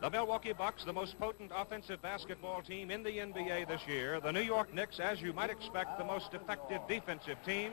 The Milwaukee Bucks, the most potent offensive basketball team in the NBA this year. The New York Knicks, as you might expect, the most effective defensive team.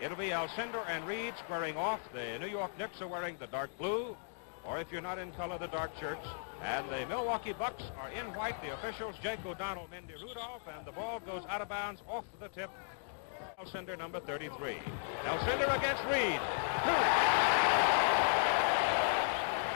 It'll be Alcindor and Reed squaring off. The New York Knicks are wearing the dark blue, or if you're not in color, the dark shirts. And the Milwaukee Bucks are in white. The officials, Jake O'Donnell, Mendy Rudolph, and the ball goes out of bounds off the tip. Alcindor, number 33. Alcindor against Reed.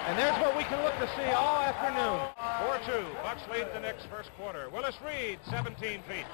And there's what we can look to see all afternoon. 4-2. Bucks lead the Knicks first quarter. Willis Reed, 17 feet.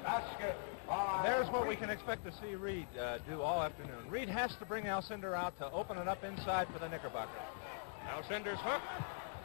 Basket. There's what we can expect to see Reed uh, do all afternoon. Reed has to bring Alcindor out to open it up inside for the Knickerbocker. Alcindor's hook,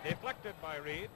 deflected by Reed.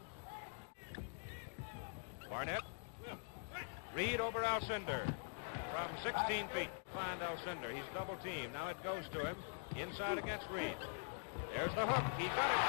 Barnett. Reed over Alcindor from 16 feet. Find Alcindor. He's double teamed. Now it goes to him. Inside against Reed. There's the hook. He got it.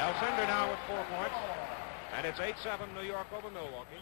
Alcindor now with four points. And it's 8-7 New York over Milwaukee.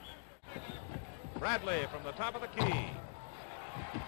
Bradley from the top of the key.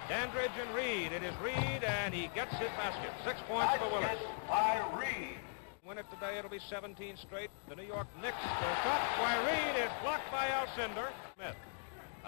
Dandridge and Reed. It is Reed, and he gets his basket. Six points for Willis. By Reed. Win it today, it'll be 17 straight. The New York Knicks go shot by Reed is blocked by Alcindor. Smith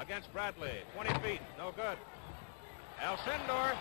against Bradley. 20 feet. No good. Alcindor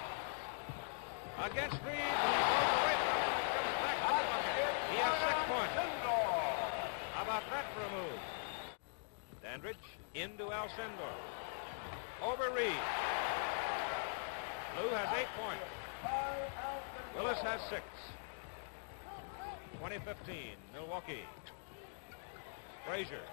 against Reed. He goes away from him and comes back to bucket. He has six points. How about that for a move? Dandridge into Alcindor. Over Reed. Lew has eight points. Willis has six. 2015, Milwaukee. Frazier.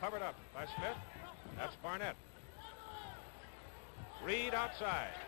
Covered up by Smith. That's Barnett. Reed outside.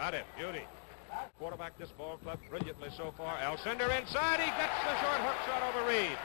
Got it. Beauty. Quarterback this ball club brilliantly so far. Alcindor inside. He gets the short hook shot over Reed.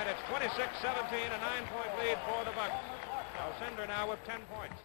And it's 26-17, a nine-point lead for the Bucks. Alcindor now with 10 points.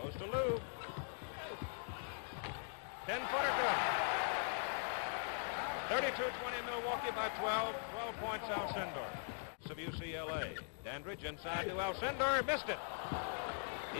Goes to Lew. 10-footer good. 32-20 Milwaukee by 12. 12 points Alcindor. Of UCLA. Dandridge inside to Alcindor. Missed it.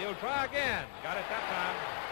He'll try again. Got it that time.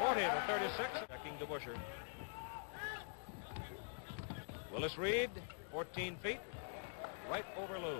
40 to 36. Checking DeBusschere. Willis Reed, 14 feet. Right over Lew.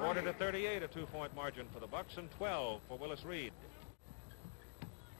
40 to 38, a two-point margin for the Bucks, and 12 for Willis Reed.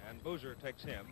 And Boozer takes him.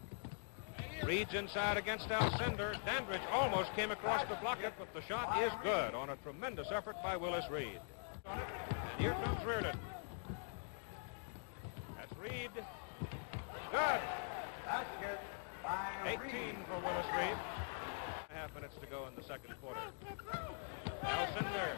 Reed's inside against Alcindor. Dandridge almost came across to block it, but the shot is good on a tremendous effort by Willis Reed. And here comes Riordan. That's Reed. Good. 18 for Willis Reed. Half minutes to go in the second quarter. Alcindor.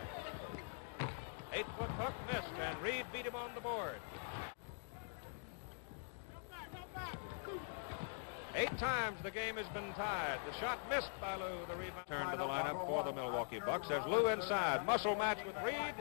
Eight-foot hook missed, and Reed beat him on the board. Eight times the game has been tied. The shot missed by Lew. The rebound. Turn to the lineup for the Milwaukee Bucks. There's Lew inside. Muscle match with Reed.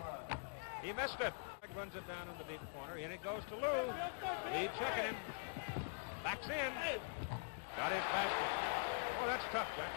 He missed it. Runs it down in the deep corner. And it goes to Lew. Reed checking him. Backs in. Got his basket. Oh, that's tough, Jack.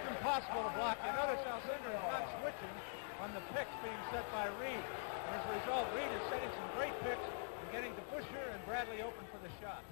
It's impossible to block. You notice Alcindor is not switching on the picks being set by Reed. And as a result, Reed is setting some great picks and getting DeBusschere and Bradley open for the shot.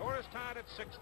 Score is tied at 60.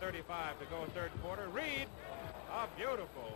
8.35 to go third quarter. Reed, a beautiful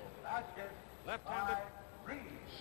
left-handed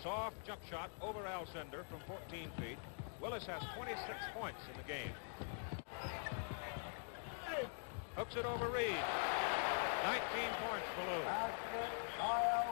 soft jump shot over Alcindor from 14 feet. Willis has 26 points in the game. Hooks it over Reed. 19 points for Lew.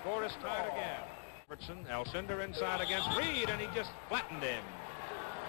Score tied again. Robertson, Alcindor inside against Reed, and he just flattened him.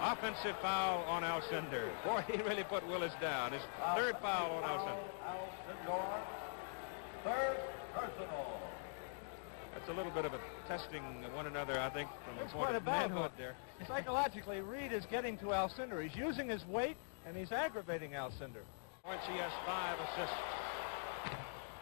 Offensive foul on Alcindor. Boy, he really put Willis down. His third foul on Alcindor. Third personal. That's a little bit of a testing one another, I think, from That's the point quite a of manhood hook. there. Psychologically, Reed is getting to Alcindor. He's using his weight, and he's aggravating Alcindor. Points, he has five assists.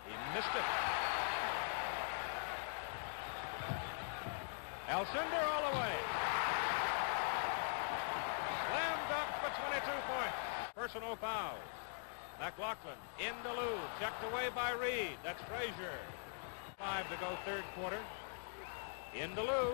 He missed it. Alcindor all the way. Slam dunk for 22 points. Personal foul. McGlocklin into Lew. Checked away by Reed. That's Frazier. Five to go third quarter. Into Lew.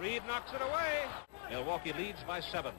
Reed knocks it away. Milwaukee leads by seven.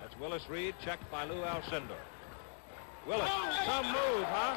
That's Willis Reed checked by Lew Alcindor. Willis, some move, huh?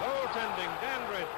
Goaltending, Dandridge.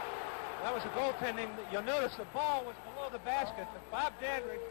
That was a goaltending. You'll notice the ball was below the basket, Bob Dandridge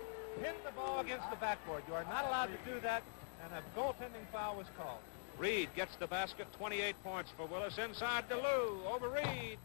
pinned the ball against the backboard. You are not allowed to do that, and a goaltending foul was called. Reed gets the basket, 28 points for Willis. Inside to Lew, over Reed,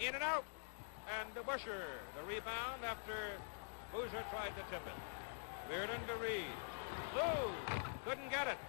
in and out. And DeBusschere, the rebound after Boozer tried to tip it. Riordan to Reed. Lew couldn't get it.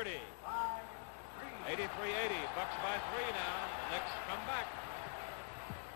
Willis has 30. 83-80, Bucks by three now. The Knicks come back.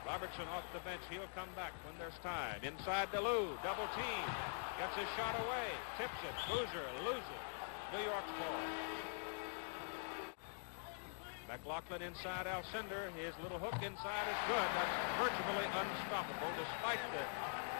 Robertson off the bench. He'll come back when there's time. Inside to Lew, double team. Gets his shot away. Tips it. Boozer loses. New York's ball. McGlocklin inside Alcindor. His little hook inside is good. That's virtually unstoppable despite the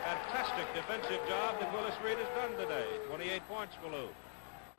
fantastic defensive job that Willis Reed has done today. 28 points for Lew.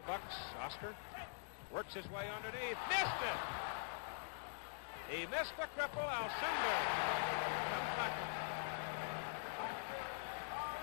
Bucks, Oscar, works his way underneath. Missed it! He missed the cripple, Alcindor. Comes back.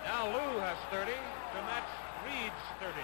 Now Lew has 30 to match Reed's 30.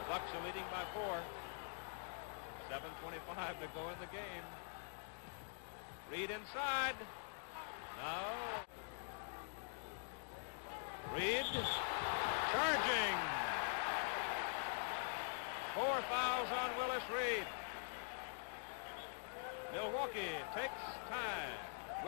The Bucks are leading by four. 7.25 to go in the game. Reed inside. No. Reed charging. Four fouls on Willis Reed. Milwaukee takes time.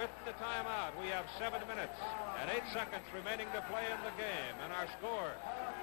With the timeout, we have seven minutes and eight seconds remaining to play in the game. And our score,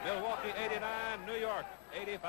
Milwaukee 89, New York 85.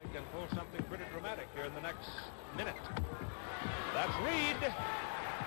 We can pull something pretty dramatic here in the next minute. That's Reed.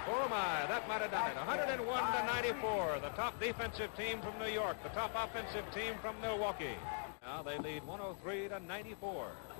Oh my, that might have done it. 101 to 94. The top defensive team from New York, the top offensive team from Milwaukee. Now they lead 103 to 94.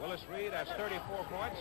Willis Reed has 34 points.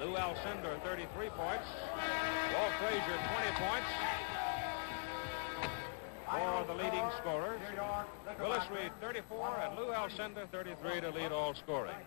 Lew Alcindor 33 points. Walt Frazier 20 points. Four of the leading scorers. Willis Reed 34 and Lew Alcindor 33 to lead all scoring.